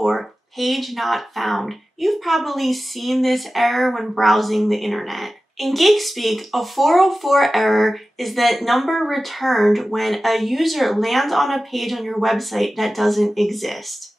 404, page not found. You've probably seen this error when browsing the internet. In Geek speak, a 404 error is that number returned when a user lands on a page on your website that doesn't exist.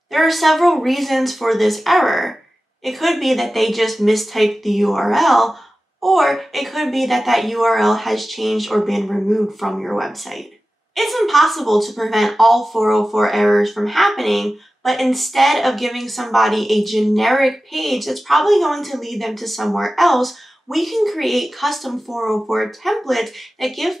There are several reasons for this error. It could be that they just mistyped the URL, or it could be that that URL has changed or been removed from your website. It's impossible to prevent all 404 errors from happening, but instead of giving somebody a generic page that's probably going to lead them to somewhere else, we can create custom 404 templates that give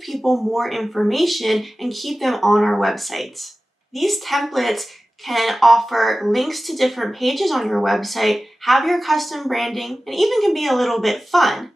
people more information and keep them on our websites. These templates can offer links to different pages on your website, have your custom branding, and even can be a little bit fun.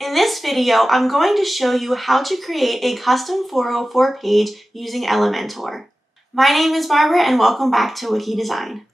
In this video, I'm going to show you how to create a custom 404 page using Elementor. My name is Barbara and welcome back to Wicky Design.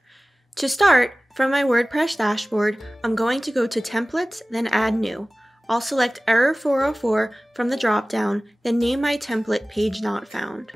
To start, from my WordPress dashboard, I'm going to go to Templates, then Add New. I'll select Error 404 from the dropdown, then name my template Page Not Found.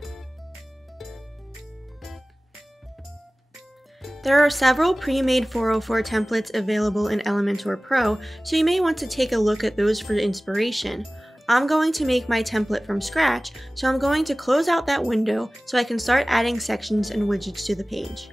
There are several pre-made 404 templates available in Elementor Pro, so you may want to take a look at those for inspiration. I'm going to make my template from scratch, so I'm going to close out that window so I can start adding sections and widgets to the page.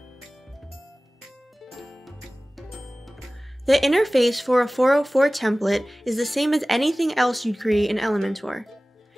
The interface for a 404 template is the same as anything else you'd create in Elementor.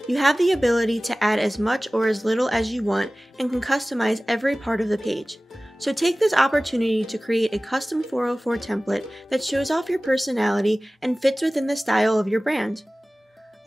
You have the ability to add as much or as little as you want and can customize every part of the page. So take this opportunity to create a custom 404 template that shows off your personality and fits within the style of your brand.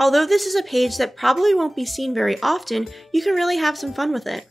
Although this is a page that probably won't be seen very often, you can really have some fun with it.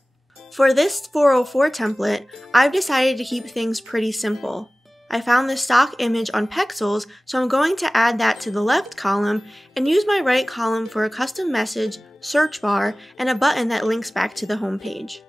For this 404 template, I've decided to keep things pretty simple. I found this stock image on Pexels, so I'm going to add that to the left column and use my right column for a custom message, search bar, and a button that links back to the home page.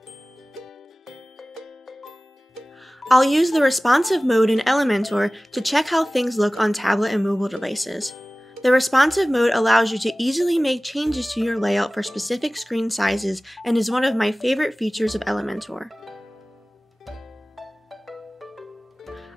I'll use the responsive mode in Elementor to check how things look on tablet and mobile devices. The responsive mode allows you to easily make changes to your layout for specific screen sizes and is one of my favorite features of Elementor.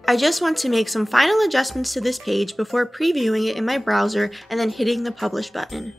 I just want to make some final adjustments to this page before previewing it in my browser and then hitting the publish button.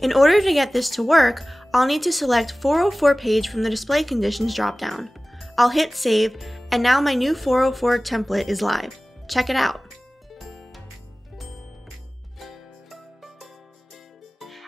In order to get this to work, I'll need to select 404 page from the display conditions dropdown. I'll hit save, and now my new 404 template is live. Check it out.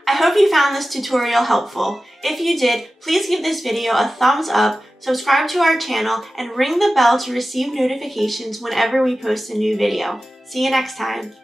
I hope you found this tutorial helpful. If you did, please give this video a thumbs up, subscribe to our channel, and ring the bell to receive notifications whenever we post a new video. See you next time.